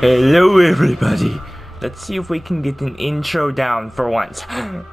Hello, everybody. Let's see if we can get an intro down for once.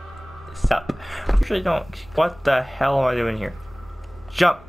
Sup? Usually don't. What the hell am I doing here? Jump.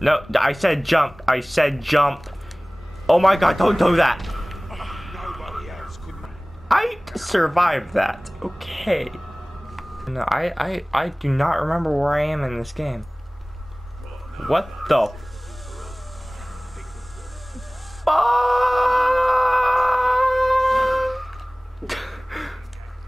No, I said jump. I said jump. Oh my god, don't do that. I survived that. Okay. No, I, I, I do not remember where I am in this game. What the fuck?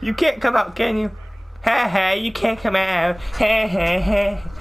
You can't come out, can you? Ha ha, you can't come out. Ha ha ha.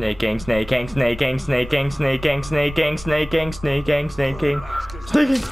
Snaking, snaking, snaking, snaking, snaking, snaking, snaking, snaking, snaking, snaking.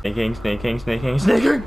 Snaking, snaking, snaking, snaking.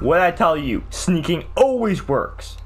what I tell you, sneaking always works.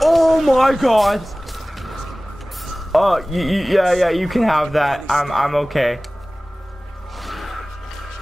Oh my god. Oh, you, you, yeah, yeah, you can have that. I'm, I'm okay.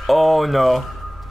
Oh no.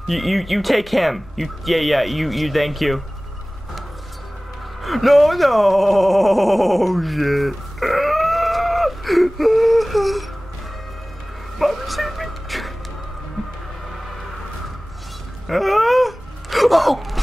You, you, you take him. You, yeah, yeah, you, you, thank you. No, no, shit. Mommy, save me. Ah. Oh!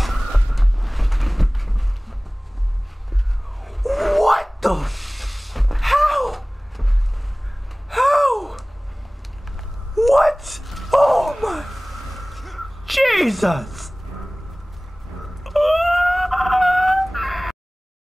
Jesus!